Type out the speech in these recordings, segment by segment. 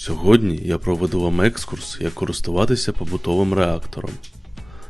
Сьогодні я проведу вам екскурс, як користуватися побутовим реактором.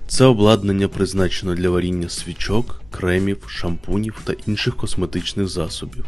Це обладнання призначено для варіння свічок, кремів, шампунів та інших косметичних засобів.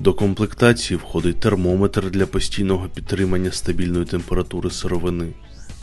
До комплектації входить термометр для постійного підтримання стабільної температури сировини,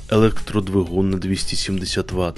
електродвигун на 270 Вт,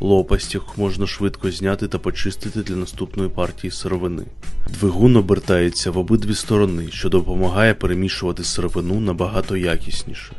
лопасть, яку можна швидко зняти та почистити для наступної партії сировини. Двигун обертається в обидві сторони, що допомагає перемішувати сировину набагато якісніше.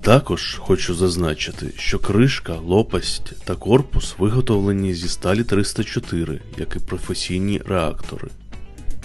Також хочу зазначити, що кришка, лопасть та корпус виготовлені зі сталі 304, як і професійні реактори.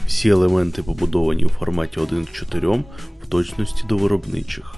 Всі елементи побудовані у форматі 1 к 4 в точності до виробничих.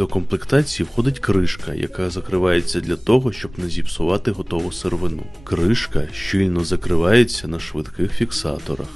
До комплектації входить кришка, яка закривається для того, щоб не зіпсувати готову сировину. Кришка щільно закривається на швидких фіксаторах.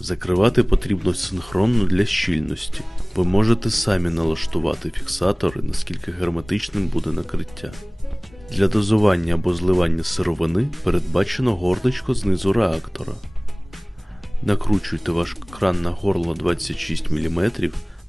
Закривати потрібно синхронно для щільності. Ви можете самі налаштувати фіксатори, наскільки герметичним буде накриття. Для дозування або зливання сировини передбачено горличко знизу реактора. Накручуйте ваш кран на горло 26 мм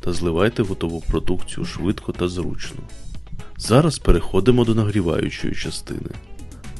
та зливайте готову продукцію швидко та зручно. Зараз переходимо до нагріваючої частини.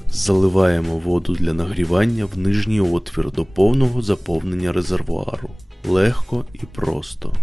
Заливаємо воду для нагрівання в нижній отвір до повного заповнення резервуару. Легко і просто.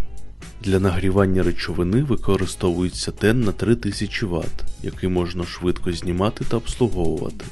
Для нагрівання речовини використовується тен на 3000 Вт, який можна швидко знімати та обслуговувати.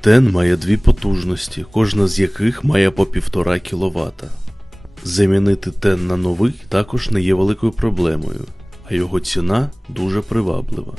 Тен має дві потужності, кожна з яких має по 1,5 кВт. Замінити тен на новий також не є великою проблемою, а його ціна дуже приваблива.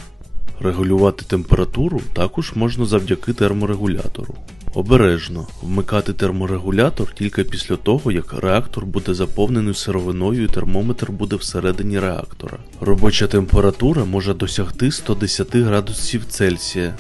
Регулювати температуру також можна завдяки терморегулятору. Обережно вмикати терморегулятор тільки після того, як реактор буде заповнений сировиною і термометр буде всередині реактора. Робоча температура може досягти 110 градусів Цельсія,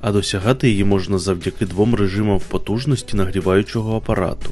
а досягати її можна завдяки двом режимам потужності нагріваючого апарату.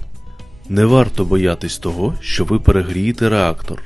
Не варто боятись того, що ви перегрієте реактор.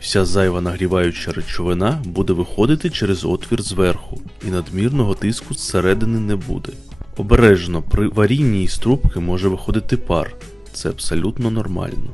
Вся зайва нагріваюча речовина буде виходити через отвір зверху, і надмірного тиску зсередини не буде. Обережно, при варінні із трубки може виходити пар, це абсолютно нормально.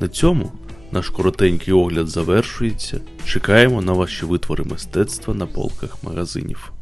На цьому наш коротенький огляд завершується. Чекаємо на ваші витвори мистецтва на полках магазинів.